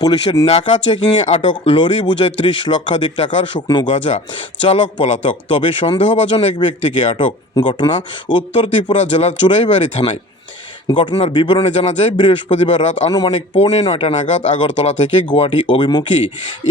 পুলিশের নাকা চেকিংয়ে আটক লরি বুঝায় ত্রিশ লক্ষাধিক টাকার শুকনো গাঁজা। চালক পলাতক, তবে সন্দেহভাজন এক ব্যক্তিকে আটক। ঘটনা উত্তর ত্রিপুরা জেলার চুরাইবাড়ি থানায়। ঘটনার বিবরণে জানা যায়, বৃহস্পতিবার রাত আনুমানিক পৌনে নয়টা নাগাদ আগরতলা থেকে গুয়াহাটি অভিমুখী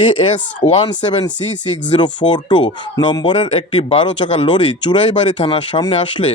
A S one seven C six zero four two নম্বরের একটি বারো চাকা লরি চুরাইবাড়ি থানার সামনে আসলে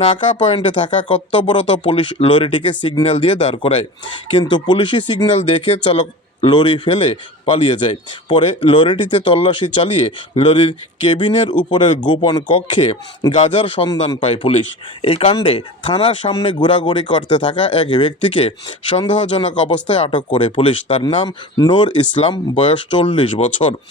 নাকা পয়েন্টে থাকা কর্তব্যরত পুলিশ লরিটিকে সিগন্যাল দিয়ে দাঁড় করায়। কিন্তু পুলিশি সিগন্যাল দেখে চালক লরি ফেলে পালিয়ে যায়। পরে লরিটিতে তল্লাশি চালিয়ে লরির কেবিনের উপরের গোপন কক্ষে গাজার সন্ধান পায় পুলিশ। এই কাণ্ডে থানার সামনে ঘোরাঘুরি করতে থাকা এক ব্যক্তিকে সন্দেহজনক অবস্থায় আটক করে পুলিশ। তার নাম নূর ইসলাম, বয়স চল্লিশ বছর।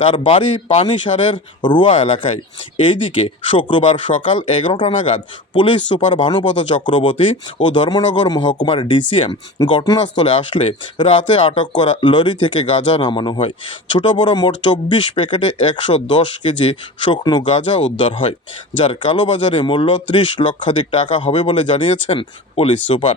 তার বাড়ি পানিসারের রুয়া এলাকায়। এইদিকে শুক্রবার সকাল এগারোটা নাগাদ পুলিশ সুপার ভানুপত চক্রবর্তী ও ধর্মনগর মহকুমার ডিসিএম ঘটনাস্থলে আসলে রাতে আটক করা লরি থেকে গাঁজা নামানো হয়। ছোট বড় মোট চব্বিশ প্যাকেটে একশো দশ কেজি শুকনো গাঁজা উদ্ধার হয়, যার কালোবাজারে মূল্য ত্রিশ লক্ষাধিক টাকা হবে বলে জানিয়েছেন পুলিশ সুপার।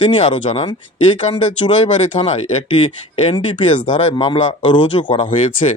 তিনি আরও জানান, এই কাণ্ডে চুরাইবাড়ি থানায় একটি এনডিপিএস ধারায় মামলা রুজু করা হয়েছে।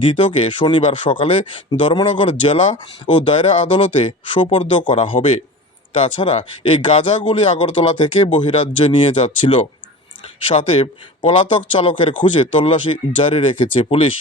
দ্বিতকে শনিবার সকালে ধর্মনগর জেলা ও দায়রা আদালতে সোপর্দ করা হবে। তাছাড়া এই গাঁজাগুলি আগরতলা থেকে বহিরাজ্যে নিয়ে যাচ্ছিল। সাথে পলাতক চালকের খুঁজে তল্লাশি জারি রেখেছে পুলিশ।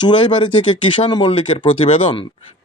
চুরাইবাড়ি থেকে কিষাণ মল্লিকের প্রতিবেদন,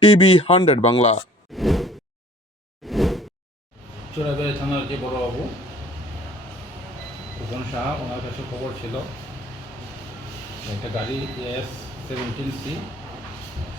টিভি হান্ড্রেড বাংলা। থানার যে ওনার কাছে খবর ছিল একটা গাড়ি S seventeen C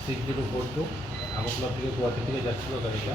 six zero four two Agartala থেকে গুয়াহাটি থেকে যাচ্ছিল গাড়িটা।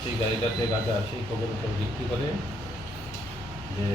সেই গাড়িটাতে গাঁজা এই খবর ভিত্তি করে যে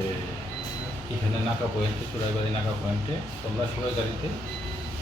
এখানে নাকা পয়েন্টে চোরাইবাড়ি নাকা পয়েন্টে তল্লাশ করে গাড়িতে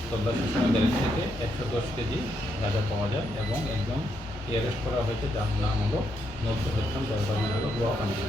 তল্লাশির সময় গাড়ি থেকে একশো দশ কেজি গাঁজা পাওয়া যায় এবং একজন অ্যারেস্ট করা হয়েছে, যার নাম হলো নব্বই সত্যম যার বাড়ি হলো গুয়াহাটি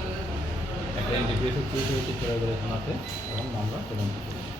একটা এনডিপিএসও চুরি হয়েছে চোরাইবাড়ি থানাতে এবং মামলা তদন্ত করেছে।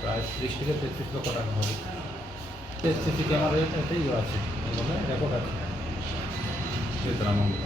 প্রায় ত্রিশ থেকে তেত্রিশ লক্ষ টাকা হবে। সিসি ক্যামেরাতে ইয়ে আছে রেকর্ড আছে। মামলা